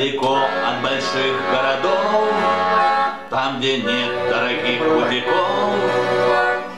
далеко от больших городов, там, где нет дорогих путиков,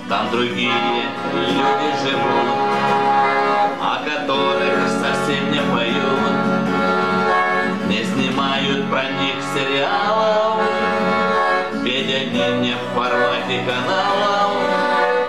там другие люди живут, о которых совсем не поют, не снимают про них сериалов, ведь они не в формате каналов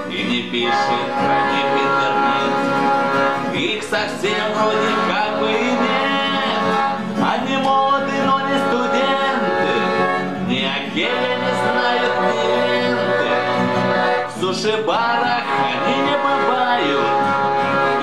и не пишет про них интернет. Их совсем вроде как бы Кеве не знают, ни ленты. В суши-барах они не бывают.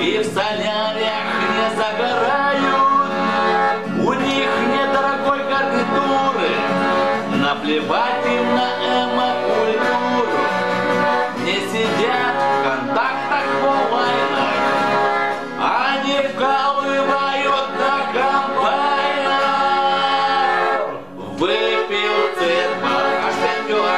И в соляриях не загорают. У них нет дорогой гарнитуры. Наплевать им на эмо-культуру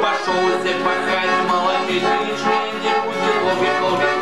пошел себе пахать молотить ячмень Не будет ловить, ловить,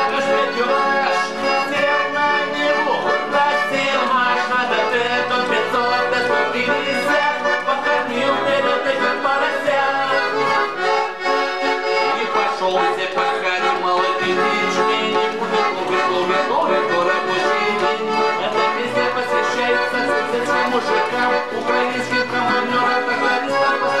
себе пахать молотить ячмень Не будет ловить, ловить, ловить по рабочий день Эта песня посвящается советским мужикам Украинским командирам, трактористам, пастухам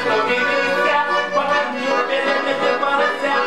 остановилися, пока не убили эти поросят.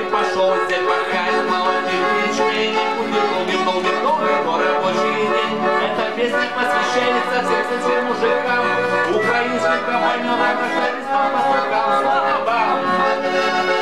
И пошел здесь пахать молодым ячмень, убегал, бегал, бегал, его рабочий день. Эта песня посвящается всем совсем мужикам, украинским командам, а красавицам по строкам, слава вам!